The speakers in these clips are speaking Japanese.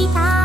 した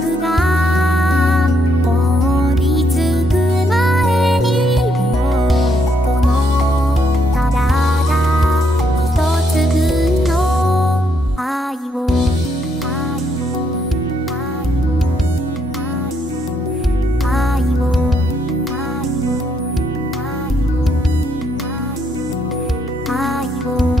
fool.